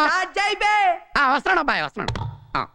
వస్తున్నాడు అబ్బాయి వస్తున్నాడు ఆ.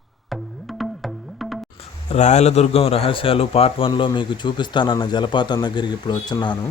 రాయలదుర్గం రహస్యాలు పార్ట్ వన్లో మీకు చూపిస్తానన్న జలపాతం దగ్గరికి ఇప్పుడు వచ్చున్నాను.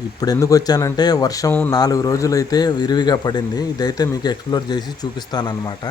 ఇప్పుడు ఎందుకు వచ్చానంటే వర్షం నాలుగు రోజులైతే విరివిగా పడింది. ఇదైతే మీకు ఎక్స్ప్లోర్ చేసి చూపిస్తానన్నమాట.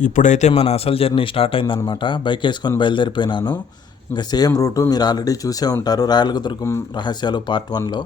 ఇప్పుడైతే మన అసలు జర్నీ స్టార్ట్ అయిందనమాట బైక్ వేసుకొని బయలుదేరిపోయినాను. ఇంకా సేమ్ రూటు మీరు ఆల్రెడీ చూసే ఉంటారు. రాయలదుర్గం రహస్యాలు పార్ట్ వన్లో.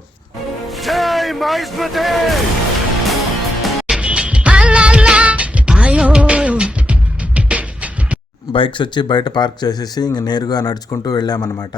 బైక్స్ వచ్చి బయట పార్క్ చేసేసి ఇంక నేరుగా నడుచుకుంటూ వెళ్ళామన్నమాట.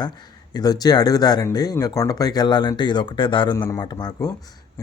ఇది వచ్చి అడవి దారి అండి ఇంకా కొండపైకి వెళ్ళాలంటే ఇది ఒకటే దారి ఉందన్నమాట మాకు.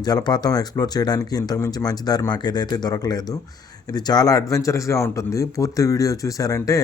జలపాతం ఎక్స్ప్లోర్ చేయడానికి ఇంతకుమించి మంచి దారి మాకు ఏదైతే దొరకలేదు. ఇది చాలా అడ్వెంచరస్గా ఉంటుంది. పూర్తి వీడియో చూసారంటే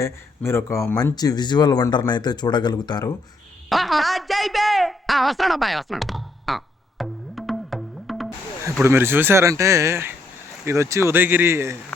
మీరు ఒక మంచి విజువల్ వండర్ని అయితే చూడగలుగుతారు ఇప్పుడు మీరు చూసారంటే ఇది వచ్చి ఉదయగిరి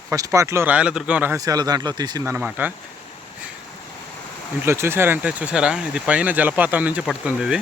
ఫస్ట్ పార్ట్లో రాయలదుర్గం రహస్యాలు దాంట్లో తీసిందనమాట ఇంట్లో చూసారంటే చూసారా ఇది పైన జలపాతం నుంచి పడుతుంది ఇది.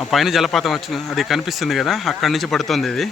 ఆ పైన జలపాతం వచ్చి అది కనిపిస్తుంది కదా అక్కడి నుంచి పడుతుంది ఇది.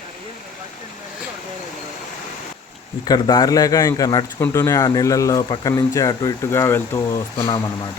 ఇక్కడ దారి లేక ఇంకా నడుచుకుంటూనే ఆ నీళ్ళల్లో పక్కన నుంచి అటు ఇటుగా వెళ్తూ వస్తున్నాం అనమాట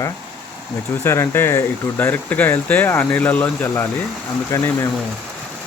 ఇంకా చూసారంటే ఇటు డైరెక్ట్గా వెళ్తే ఆ నీళ్ళల్లోంచి వెళ్ళాలి. అందుకని మేము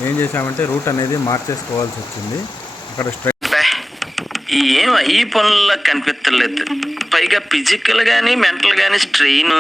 ఏం చేసామంటే రూట్ అనేది మార్చేసుకోవాల్సి వచ్చింది. అక్కడ స్ట్రైట్ ఏం ఈ పనుల్లో కనిపించలేదు పైగా ఫిజికల్ గానీ మెంటల్ గానీ స్ట్రెయిన్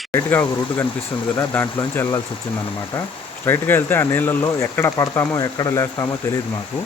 స్ట్రైట్గా ఒక రూట్ కనిపిస్తుంది కదా దాంట్లోంచి వెళ్ళాల్సి వచ్చింది అనమాట స్ట్రైట్గా వెళ్తే ఆ నీళ్ళల్లో ఎక్కడ పడతామో ఎక్కడ లేస్తామో తెలియదు మాకు.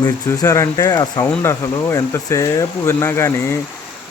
మీరు చూసారంటే ఆ సౌండ్ అసలు ఎంతసేపు విన్నా కానీ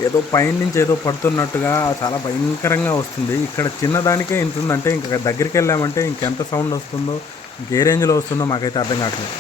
ఏదో పైన నుంచి ఏదో పడుతున్నట్టుగా చాలా భయంకరంగా వస్తుంది. ఇక్కడ చిన్నదానికే ఇంత ఉందంటే ఇంకా దగ్గరికి వెళ్ళామంటే ఇంకెంత సౌండ్ వస్తుందో ఇంకే రేంజ్లో వస్తుందో మాకైతే అర్థం కావట్లేదు.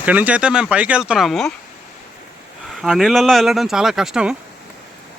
ఇక్కడ నుంచి అయితే మేము పైకి వెళ్తున్నాము. ఆ నీళ్ళల్లో వెళ్ళడం చాలా కష్టం.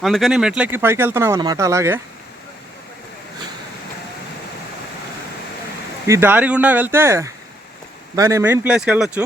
అందుకని మెట్లెక్కి పైకి వెళ్తున్నాం అనమాట అలాగే. ఈ దారి గుండా వెళ్తే దాని మెయిన్ ప్లేస్కి వెళ్ళొచ్చు.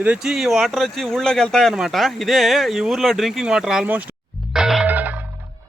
ఇది వచ్చి ఈ వాటర్ వచ్చి ఊళ్ళోకి వెళ్తాయి అనమాట ఇదే ఈ ఊర్లో డ్రింకింగ్ వాటర్ ఆల్మోస్ట్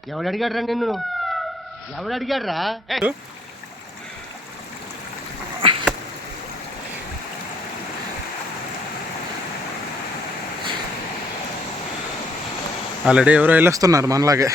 ఎవడు అడిగాడ్రా నిన్ను ఎవడు అడిగాడ్రా ఆల్రెడీ ఎవరో వెళ్ళొస్తున్నారు మనలాగే.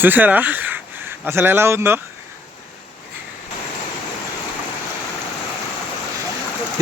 చూసారా? అసలు ఎలా ఉందో?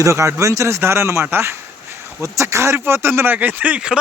ఇది ఒక అడ్వెంచరస్ దారి అన్నమాట. ఉచ్చ కారిపోతుంది నాకైతే ఇక్కడ.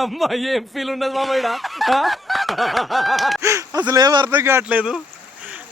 అమ్మాయి ఏం ఫీల్ ఉన్నది మామయ్య అసలు ఏం అర్థం కావట్లేదు.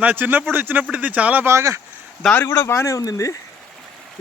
నా చిన్నప్పుడు వచ్చినప్పుడు ఇది చాలా బాగా దారి కూడా బాగానే ఉండింది.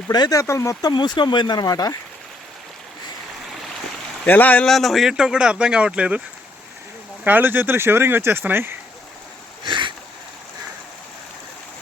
ఇప్పుడైతే అతను మొత్తం మూసుకొని పోయిందనమాట ఎలా వెళ్ళాలో ఏంటో కూడా అర్థం కావట్లేదు. కాళ్ళు చేతులు షివరింగ్ వచ్చేస్తున్నాయి.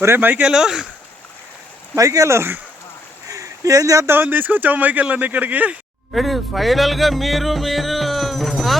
ఒరే మైకేలు? మైకేలు? ఏం చేద్దామని తీసుకొచ్చావు మైకేల్ నన్ను ఇక్కడికి? ఫైనల్గా మీరు మీరు ఆ?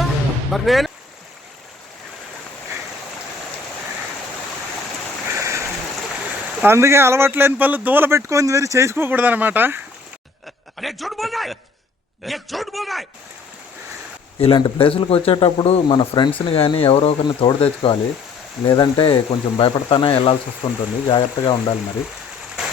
మరి నేను? అందుకే అలవాట్లేని పనులు దూల పెట్టుకొని మరి చేసుకోకూడదు అనమాట ఇలాంటి ప్లేసులకు వచ్చేటప్పుడు మన ఫ్రెండ్స్ని కానీ ఎవరో ఒకరిని తోడు తెచ్చుకోవాలి. లేదంటే కొంచెం భయపడతానే వెళ్ళాల్సి వస్తుంటుంది. జాగ్రత్తగా ఉండాలి మరి.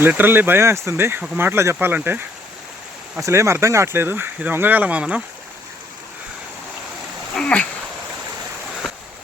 లిటరల్లీ భయం వేస్తుంది. ఒక మాటలో చెప్పాలంటే అసలు ఏం అర్థం కావట్లేదు. ఇది వంగగలమా మనం?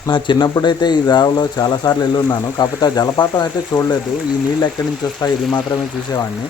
నా చిన్నప్పుడైతే ఈ దావలో చాలాసార్లు వెళ్ళున్నాను కాకపోతే ఆ జలపాతం అయితే చూడలేదు. ఈ నీళ్ళు ఎక్కడి నుంచి వస్తాయి ఇది మాత్రమే చూసేవాడిని.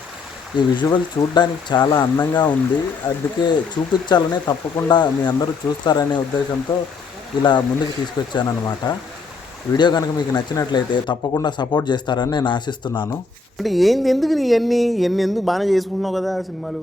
ఈ విజువల్ చూడడానికి చాలా అందంగా ఉంది. అందుకే చూపించాలనే తప్పకుండా మీ అందరూ చూస్తారనే ఉద్దేశంతో ఇలా ముందుకు తీసుకొచ్చానమాట వీడియో కనుక మీకు నచ్చినట్లయితే తప్పకుండా సపోర్ట్ చేస్తారని నేను ఆశిస్తున్నాను. అంటే ఏంది ఎందుకు నీ ఎన్ని ఎన్ని ఎందుకు బాగానే చేసుకుంటున్నావు కదా సినిమాలు?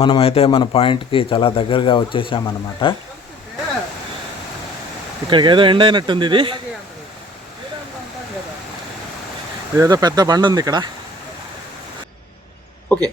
మనమైతే మన పాయింట్కి చాలా దగ్గరగా వచ్చేసామన్నమాట. ఇక్కడికి ఏదో ఎండ్ అయినట్టుంది ఇది. ఇదేదో పెద్ద బండి ఉంది ఇక్కడ. ఓకే.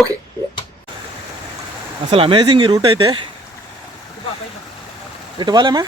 ఓకే. అసలు అమేజింగ్ ఈ రూట్ అయితే. ఇటు వాళ్ళేమా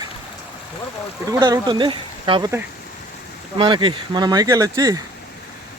ఇటు కూడా రూట్ ఉంది. కాకపోతే మనకి మన మైకేల్ వచ్చి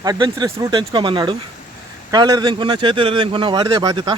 అడ్వెంచరస్ రూట్ ఎంచుకోమన్నాడు. కాళ్ళు ఎరదింకున్నా చేతులు ఎరదింకున్నా వాడిదే బాధ్యత.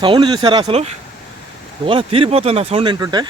సౌండ్ చూసారా అసలు? దూల తీరిపోతుంది ఆ సౌండ్ వింటుంటే.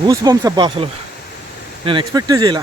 గూస్ బంప్స్ అబ్బా అసలు. నేను ఎక్స్పెక్టే చేయలే.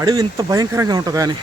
అడవి ఇంత భయంకరంగా ఉంటుందా అని.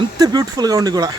అంత బ్యూటిఫుల్గా ఉండి కూడా.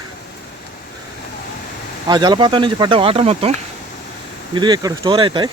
ఆ జలపాతం నుంచి పడ్డ వాటర్ మొత్తం ఇది ఇక్కడ స్టోర్ అవుతాయి.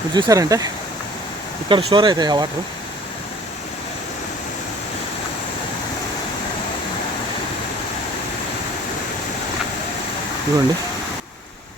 మీరు చూసారంటే ఇక్కడ స్టోర్ అవుతాయి ఆ వాటర్. ఇదిగోండి.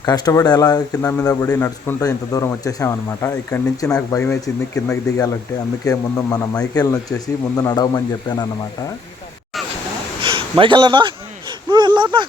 కష్టపడి ఎలా కింద మీద పడి నడుచుకుంటూ ఇంత దూరం వచ్చేసామన్నమాట. ఇక్కడి నుంచి నాకు భయం వేసింది కిందకి దిగాలంటే. అందుకే ముందు మన మైకేల్ని వచ్చేసి ముందు నడవమని చెప్పాను అనమాట మైకేల్ అన్నా? నువ్వు వెళ్ళన్నా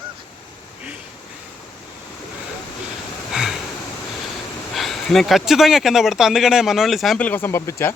నేను ఖచ్చితంగా కింద పడతా అందుకనే మన వాళ్ళు శాంపిల్ కోసం పంపించా.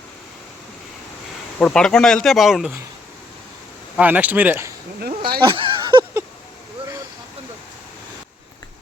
ఇప్పుడు పడకుండా వెళ్తే బాగుండు. నెక్స్ట్ మీరే.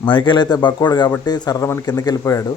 మైకేల్ అయితే బక్కోడు కాబట్టి సర్రమని కిందకి వెళ్ళిపోయాడు.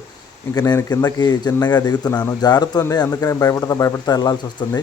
ఇంకా నేను కిందకి చిన్నగా దిగుతున్నాను. జారుతుంది అందుకనే భయపడతా భయపడతా వెళ్ళాల్సి వస్తుంది.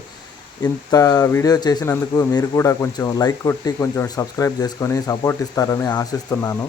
ఇంత వీడియో చేసినందుకు మీరు కూడా కొంచెం లైక్ కొట్టి కొంచెం సబ్స్క్రైబ్ చేసుకొని సపోర్ట్ ఇస్తారని ఆశిస్తున్నాను.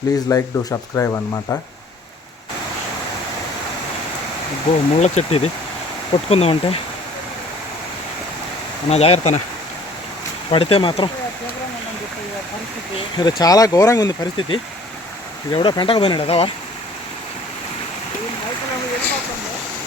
ప్లీజ్ లైక్ టు సబ్స్క్రైబ్ అనమాట గో ముళ్ళ చెట్టు ఇది. కొట్టుకుందామంటే. నా జాగ్రత్తనా పడితే మాత్రం ఇది చాలా ఘోరంగా ఉంది పరిస్థితి. ఇది ఎవడో పెంటకు పోయినాడు అదావా?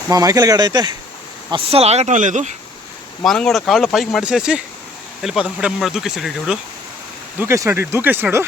మా మైకేల్ గాడు అయితే అస్సలు ఆగటం లేదు. మనం కూడా కాళ్ళు పైకి మడిచేసి వెళ్ళిపోదాం. ఇప్పుడు ఎమ్మడి దూకేసాడు ఇడు దూకేసినాడు ఇటు దూకేసినాడు.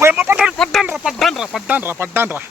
ఓ ఎమ్మ పడ్డాను పడ్డాను రా పడ్డాను రా పడ్డాను రా పడ్డాను రా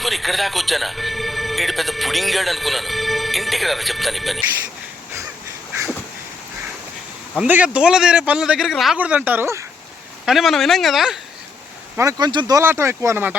నమ్ముకొని ఇక్కడి దాకా వచ్చానా? వీడు పెద్ద పుడింగాడు అనుకున్నాను. ఇంటికి రాదా చెప్తాను ఈ పని. అందుకే దూల పనుల దగ్గరికి రాకూడదు అంటారు కానీ మనం వినం కదా మనకు కొంచెం దోలాటం ఎక్కువ అనమాట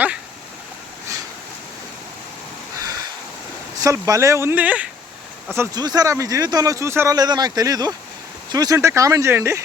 అసలు భలే ఉంది. అసలు చూసారా మీ జీవితంలో చూసారో లేదో నాకు తెలీదు. చూసుంటే కామెంట్ చేయండి.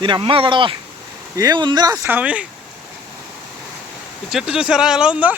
దీని అమ్మ పడవా ఏముందిరా స్వామి? ఈ చెట్టు చూసారా? ఎలా ఉందో?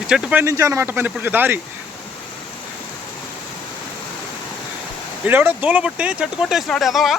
ఈ చెట్టు పై నుంచి అనమాట పని ఇప్పుడు దారి. ఈడెవడో దూలబుట్టి చెట్టు కొట్టేసినాడు ఎదవా?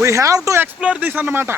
We have to explore this అన్నమాట.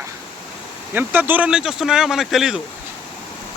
ఎంత దూరం నుంచి వస్తున్నాయో మనకు తెలీదు.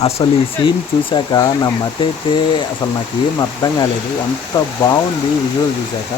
అసలు ఈ సీన్ చూశాక నా మత అయితే అసలు నాకు ఏం అర్థం కాలేదు. అంత బాగుంది విజువల్ చూశాక.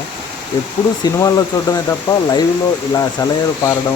ఎప్పుడు సినిమాల్లో చూడడమే తప్ప లైవ్లో ఇలా సెలయేరు పారడం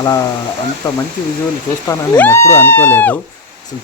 అలా అంత మంచి విజువల్ చూస్తానని నేను ఎప్పుడూ అనుకోలేదు. అసలు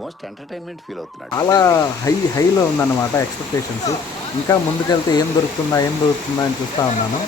మోస్ట్ ఎంటర్టైన్మెంట్ ఫీల్ అవుతున్నాడు. చాలా హై హైలో ఉందన్నమాట ఎక్స్పెక్టేషన్స్. ఇంకా ముందుకెళ్తే ఏం దొరుకుతుందా ఏం దొరుకుతుందా అని చూస్తూ ఉన్నాను.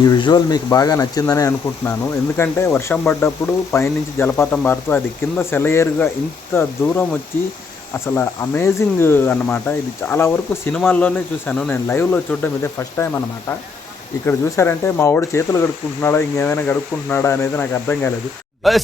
ఈ విజువల్ మీకు బాగా నచ్చిందని అనుకుంటున్నాను. ఎందుకంటే వర్షం పడ్డప్పుడు పైనుంచి జలపాతం పారుతూ అది కింద సెలయేరుగా ఇంత దూరం వచ్చి అసలు అమేజింగ్ అన్నమాట. ఇది చాలా వరకు సినిమాల్లోనే చూశాను. నేను లైవ్లో చూడడం ఇదే ఫస్ట్ టైం అనమాట ఇక్కడ చూసారంటే మా వాడు చేతులు గడుపుకుంటున్నాడా ఇంకేమైనా గడుపుకుంటున్నాడా అనేది నాకు అర్థం కాలేదు.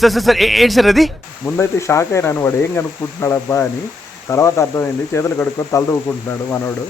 సార్ సార్ సార్ ఏంటి సార్ అది? ముందైతే షాక్ అయినాను వాడు ఏం కనుక్కుంటున్నాడు అబ్బా అని. తర్వాత అర్థమైంది చేతులు కడుక్కొని తలదూకుంటున్నాడు మనోడు.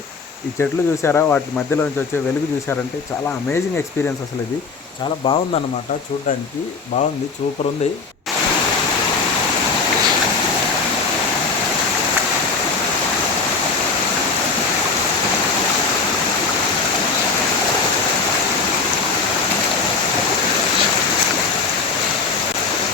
ఈ చెట్లు చూసారా వాటి మధ్యలో నుంచి వచ్చే వెలుగు చూసారంటే చాలా అమేజింగ్ ఎక్స్పీరియన్స్ అసలు ఇది. చాలా బాగుందన్నమాట చూడడానికి. బాగుంది సూపర్ ఉంది.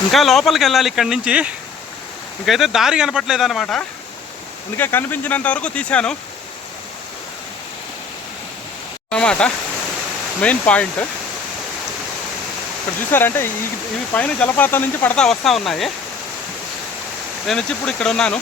ఇంకా లోపలికి వెళ్ళాలి ఇక్కడి నుంచి. ఇంకైతే దారి కనపట్లేదు అనమాట అందుకే కనిపించినంత వరకు తీశాను. అన్నమాట మెయిన్ పాయింట్ ఇక్కడ చూసారంటే ఇవి పైన జలపాతం నుంచి పడతా వస్తూ ఉన్నాయి. నేను వచ్చి ఇప్పుడు ఇక్కడ ఉన్నాను.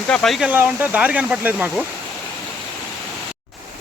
ఇంకా పైకి వెళ్ళామంటే దారి కనపట్లేదు మాకు.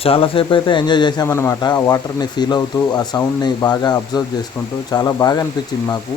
చాలాసేపు అయితే ఎంజాయ్ చేసామన్నమాట వాటర్ని ఫీల్ అవుతూ ఆ సౌండ్ని బాగా అబ్జర్వ్ చేసుకుంటూ చాలా బాగా అనిపించింది మాకు.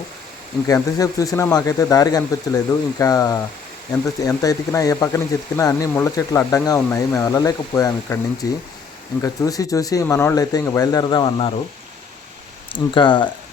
ఇంకా ఎంతసేపు చూసినా మాకైతే దారి కనిపించలేదు. ఇంకా ఎంత ఎంత ఎతికినా ఏ పక్క నుంచి ఎతికినా అన్ని ముళ్ళ చెట్లు అడ్డంగా ఉన్నాయి. మేము వెళ్ళలేకపోయాము ఇక్కడి నుంచి. ఇంకా చూసి చూసి మనవాళ్ళు అయితే ఇంకా బయలుదేరదాం అన్నారు. ఇంకా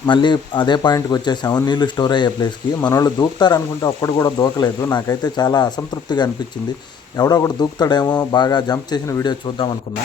మళ్ళీ అదే పాయింట్కి వచ్చేసాము. నీళ్ళు స్టోర్ అయ్యే ప్లేస్కి. మనోళ్ళు దూకుతారనుకుంటే దూకుతారు అనుకుంటే ఒక్కడు కూడా దూకలేదు. నాకైతే చాలా అసంతృప్తిగా అనిపించింది. ఎవడో ఒకడు దూకుతాడేమో బాగా జంప్ చేసిన వీడియో చూద్దాం అనుకున్నా.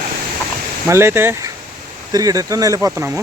మళ్ళీ అయితే తిరిగి రిటర్న్ వెళ్ళిపోతున్నాము.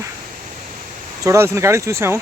చూడాల్సిన కాడికి చూసాము.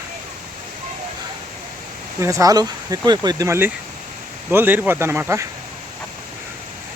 ఇంకా చాలు ఎక్కువ అయిపోయిద్ది మళ్ళీ. దోలు తీరిపోద్ది అనమాట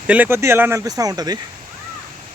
వెళ్ళే కొద్దీ ఎలా నడిపిస్తూ ఉంటుంది?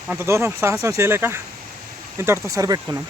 అంత దూరం సాహసం చేయలేక ఇంతటితో సరిపెట్టుకున్నాం.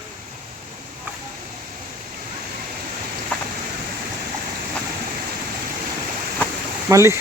మళ్ళీ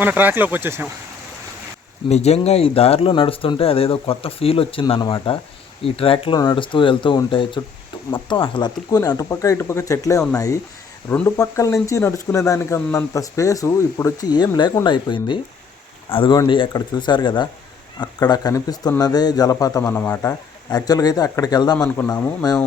మన ట్రాక్లోకి వచ్చేసాం. నిజంగా ఈ దారిలో నడుస్తుంటే అదేదో కొత్త ఫీల్ వచ్చిందనమాట ఈ ట్రాక్లో నడుస్తూ వెళ్తూ ఉంటే చుట్టూ మొత్తం అసలు అతుక్కుని అటుపక్క ఇటుపక్క చెట్లే ఉన్నాయి. రెండు పక్కల నుంచి నడుచుకునే దానికి ఉన్నంత స్పేసు ఇప్పుడు వచ్చి ఏం లేకుండా అయిపోయింది. అదిగోండి అక్కడ చూశారు కదా అక్కడ కనిపిస్తున్నదే జలపాతం అన్నమాట. యాక్చువల్గా అయితే అక్కడికి వెళ్దాం అనుకున్నాము. మేము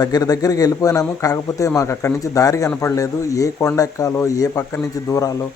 దగ్గర దగ్గరికి వెళ్ళిపోయినాము. కాకపోతే మాకు అక్కడి నుంచి దారి కనపడలేదు. ఏ కొండ ఎక్కాలో ఏ పక్క నుంచి దూరాలో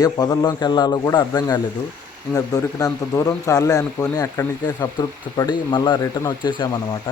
ఏ పొదల్లోకి వెళ్ళాలో కూడా అర్థం కాలేదు. ఇంకా దొరికినంత దూరం చాలే అనుకొని అక్కడి నుంచే సంతృప్తి పడి మళ్ళీ రిటర్న్ వచ్చేసామన్నమాట.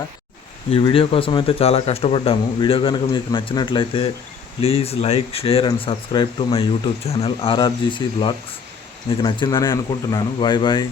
ఈ వీడియో కోసం అయితే చాలా కష్టపడ్డాము. వీడియో కనుక మీకు నచ్చినట్లయితే please like share and subscribe to my YouTube channel RRGC blogs. మీకు నచ్చిందని అనుకుంటున్నాను. Bye bye.